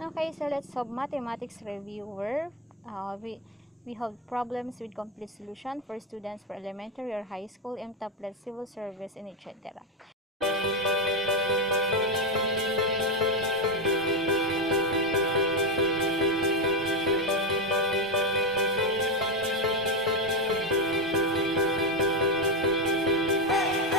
Okay, so let's solve mathematics reviewer. Uh, we we have problems with complete solution for students for elementary or high school, MTAP, civil service, and etc.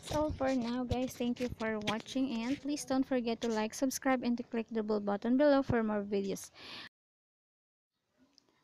That's all for now guys. Thank you for watching and please don't forget to like, subscribe and to click the bell button below for more videos.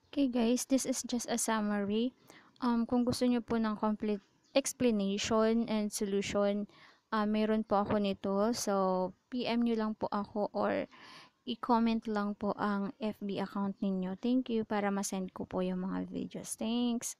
Okay guys, this is just a summary. Um, kung gusto nyo po ng complete explanation and solution, uh, meron po ako nito. So, PM nyo lang po ako or i-comment lang po ang FB account ninyo. Thank you para masend ko po yung mga videos. Thanks!